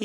Ce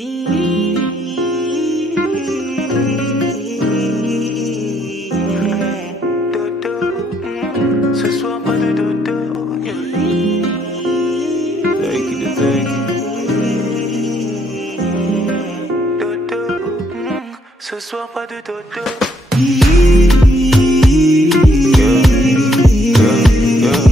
soir, pas de dodo.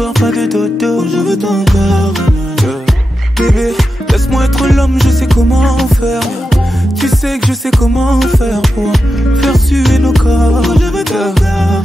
Soir, pas de dodo. Je veux ton corps. Bébé, laisse-moi être l'homme, je sais comment faire. Tu sais que je sais comment faire pour faire suer nos corps. Je veux ton corps.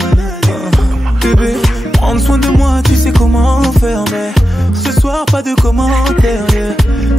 Bébé, prendre soin de moi, tu sais comment faire, mais ce soir pas de commentaires.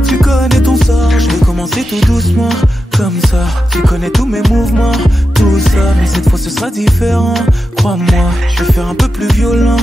Tu connais ton sort, je vais commencer tout doucement, comme ça. Tu connais tous mes mouvements, tout ça, mais cette fois ce sera différent. Crois-moi, je vais faire un peu plus violent.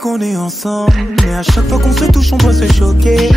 Qu'on est ensemble, mais à chaque fois qu'on se touche, on doit se choquer.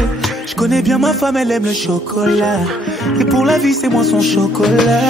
Je connais bien ma femme, elle aime le chocolat. Et pour la vie, c'est moi son chocolat.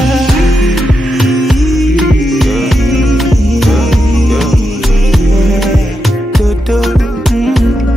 Dodo,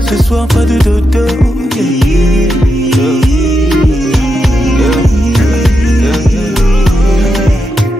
ce soir pas de dodo.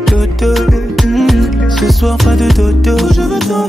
Dodo, ce soir pas de dodo. Je veux ton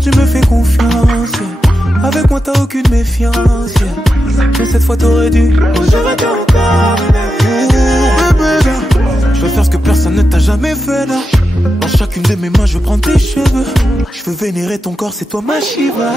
tu me fais confiance. Avec moi t'as aucune méfiance. Mais cette fois t'aurais dû. Je veux là. Je veux faire ce que personne ne t'a jamais fait là. Dans chacune de mes mains, je veux prendre tes cheveux. Je veux vénérer ton corps, c'est toi ma Shiva.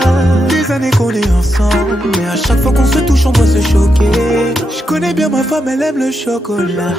Des années qu'on est ensemble, mais à chaque fois qu'on se touche, on doit se choquer. Je connais bien ma femme, elle aime le chocolat.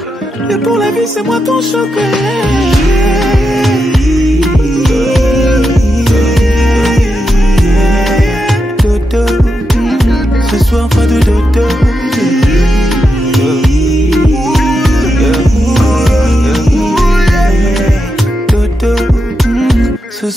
Et pour la vie, c'est moi ton chocolat.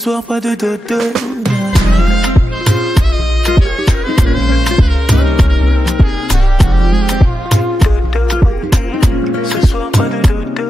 Soir pas de dodo. Ce soir pas de dodo.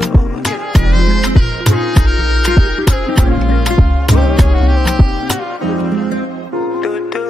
Dodo,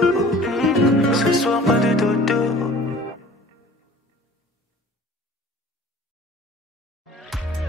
ce soir pas de dodo.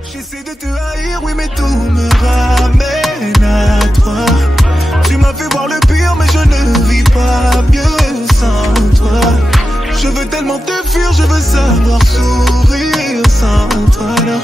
J'essaie de te haïr, oui, mais tout me ramène Tu m'as fait voir le pire, mais je ne vis pas mieux sans toi. Je veux tellement te fuir, je veux savoir sourire sans toi. Alors,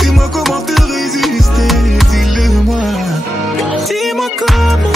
dis-moi comment te résister, dis-le-moi. Dis-moi comment,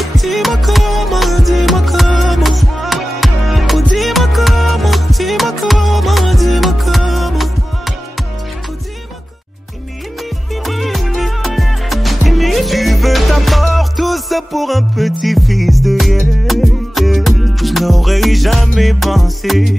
pour un petit fils de yeah. Je n'aurais jamais pensé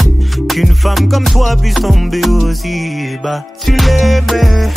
qu'une femme comme toi puisse tomber aussi bas. Tu l'aimais,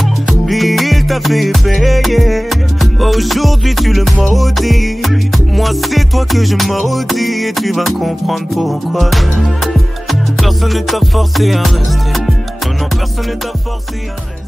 lui il t'a fait payer. Aujourd'hui tu le maudis. Moi c'est toi que je maudis et tu vas comprendre pourquoi. Personne ne t'a forcé à rester. Non, non, personne ne t'a forcé à rester.